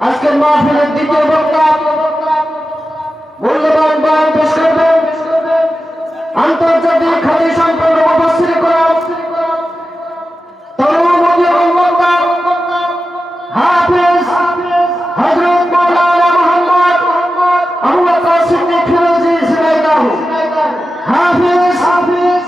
আজকের মাহফিলের দ্বিতীয় বক্তা মূল্যবান বয়ান পেশ করবেন আন্তর্জাতিক খাদি সম্পন্ন উপস্থিত করা। হাফেজ হযরত মাওলানা মুহাম্মদ আবু বকর সিদ্দিক ফিরোজী সিরাইদাহু হাফেজ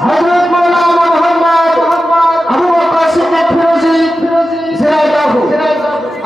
হযরত মাওলানা মুহাম্মদ আবু বকর সিদ্দিক ফিরোজী সিরাইদাহু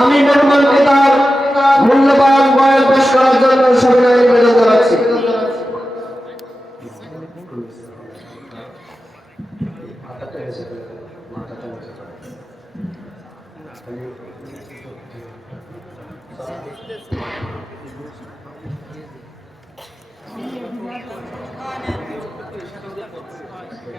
আমি মেহমানকে তার মূল্যবান বয়ান পেশ করার জন্য সবিনয় নিবেদন জানাচ্ছি।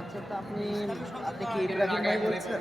আচ্ছা তো আপনি কি বলছেন?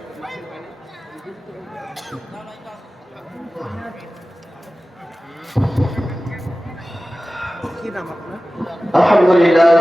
আলহামদুলিল্লাহ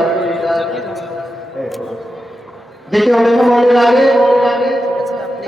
দ্বিতীয় মেহমানের আগে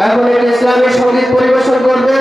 এখন একটি ইসলামী সঙ্গীত পরিবেশন করবে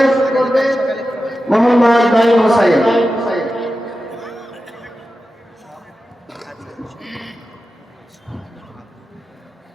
মোহাম্মদ নাইম হোসাইন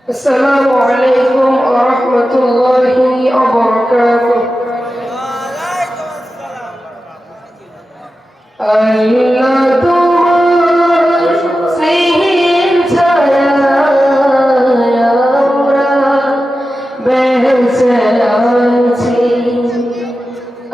السلام عليكم ورحمة الله وبركاته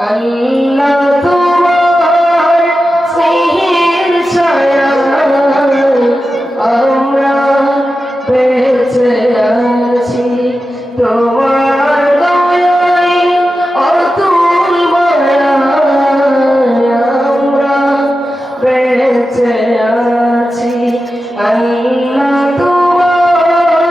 আল্লাহ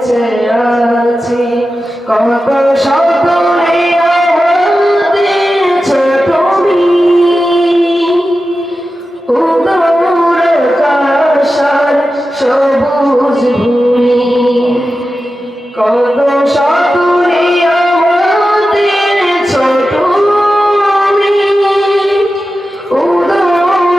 বেঁচে আছি। কত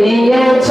দিয়েছ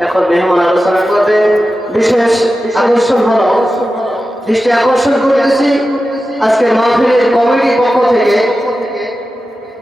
এখন আলোচনা বিশেষ দৃষ্টি আকর্ষণ আজকে মাহফিলের কমিটির পক্ষ থেকে।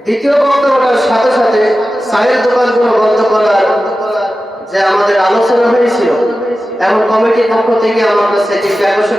দ্বিতীয় বক্তব্যটার সাথে সাথে চায়ের দোকানগুলো বন্ধ করার যে আমাদের আলোচনা হয়েছিল এবং কমিটির পক্ষ থেকে আমার কাছে চিঠি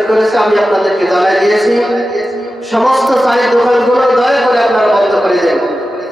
করেছে, আমি আপনাদেরকে জানাই দিয়েছি, সমস্ত চায়ের দোকানগুলো দয়া করে আপনারা বন্ধ করে দেন।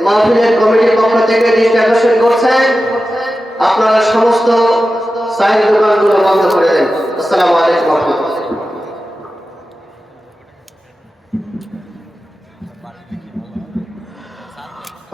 মাহফিলের কমিটির পক্ষ থেকে ডিস্ট্রাকশন আকর্ষণ করছে, আপনারা সমস্ত চায়ের দোকানগুলো বন্ধ করে দেন। আসসালামু আলাইকুম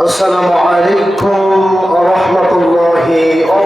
আসসালামু আলাইকুম ওয়া রাহমাতুল্লাহি ওয়া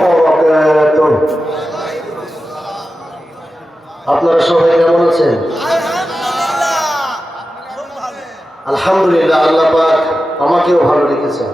আপনারা সবাই কেমন আছেন? আলহামদুলিল্লাহ আল্লাহ আমাকেও ভালো রেখেছেন।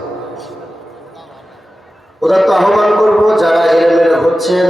ওদের তো আহ্বান করব যারা এলেমেলে হচ্ছেন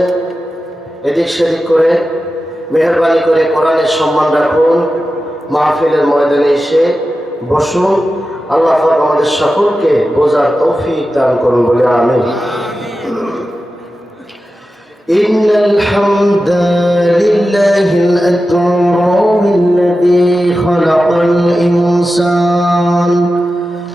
এদিক সেদিক করে মেহরবানি করে কোরআনের সম্মান রাখুন মাহফিলের ময়দানে এসে বসুন। আল্লাহ আমাদের সকলকে বোঝার তৌফিক দান করুন বলে আমি ইন্নাল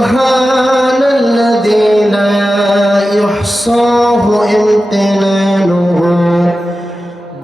فسبحان الذي لا يحصاه امتنانه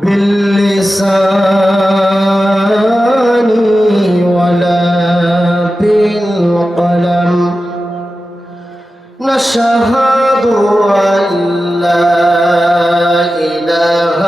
باللسان ولا بالقلم. نشهد أن لا إله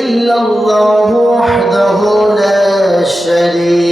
إلا الله وحده لا شريك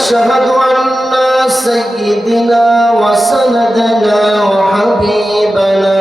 ونشهد أن سيدنا وسندنا وحبيبنا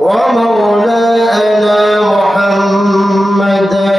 ومولانا محمدا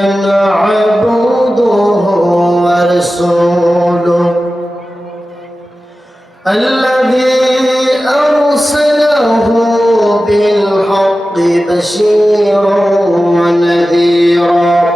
عبده ورسوله الذي أرسله بالحق بشيرا ونذيرا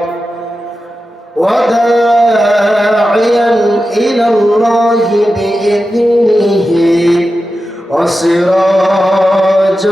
সিরাজ